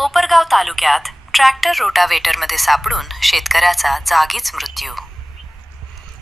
कोपरगाव तालुक्यात ट्रॅक्टर रोटावेटरमध्ये सापडून शेतकऱ्याचा जागीच मृत्यू.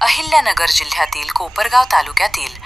अहिल्यानगर जिल्ह्यातील कोपरगाव तालुक्यातील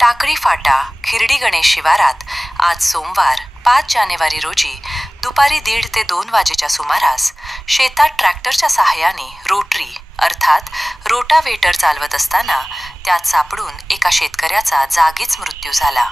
टाकळी फाटा खिरडी गणेश शिवारात आज सोमवार पाच जानेवारी रोजी दुपारी दीड ते दोन वाजेच्या सुमारास शेतात ट्रॅक्टरच्या सहाय्याने रोटरी अर्थात रोटावेटर चालवत असताना त्यात सापडून एका शेतकऱ्याचा जागीच मृत्यू झाला.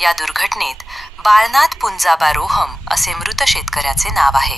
या दुर्घटनेत बाळनाथ पुंजाबा रोहम असे मृत शेतकऱ्याचे नाव आहे.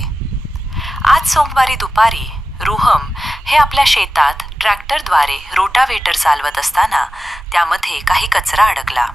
आज सोमवारी दुपारी रोहम हे आपल्या शेतात ट्रॅक्टरद्वारे रोटावेटर चालवत असताना त्यामध्ये काही कचरा अडकला.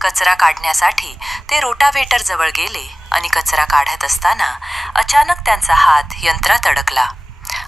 कचरा काढण्यासाठी ते रोटावेटर जवळ गेले आणि कचरा काढत असताना अचानक त्यांचा हात यंत्रात अडकला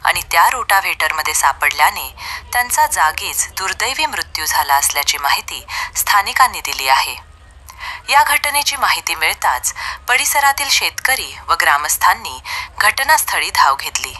आणि त्या रोटाव्हेटरमध्ये सापडल्याने त्यांचा जागीच दुर्दैवी मृत्यू झाला असल्याची माहिती स्थानिकांनी दिली आहे. या घटनेची माहिती मिळताच परिसरातील शेतकरी व ग्रामस्थांनी घटनास्थळी धाव घेतली.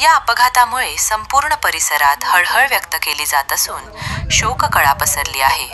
या अपघातामुळे संपूर्ण परिसरात हळहळ व्यक्त केली जात असून शोककळा पसरली आहे.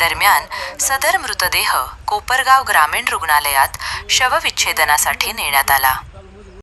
दरम्यान सदर मृतदेह कोपरगाव ग्रामीण रुग्णालयात शवविच्छेदनासाठी नेण्यात आला.